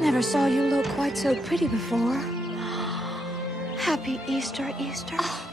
never saw you look quite so pretty before. Happy Easter, Easter. Oh,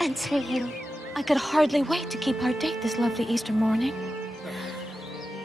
and to you. I could hardly wait to keep our date this lovely Easter morning.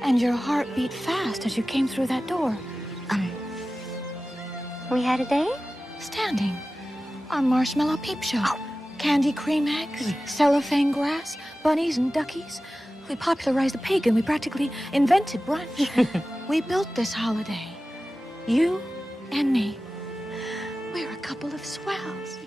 And your heart beat fast as you came through that door. Um, we had a date? Standing. Our marshmallow peep show. Candy cream eggs, cellophane grass, bunnies and duckies. We popularized the pagan. We practically invented brunch. we built this holiday. You and me. We're a couple of swells.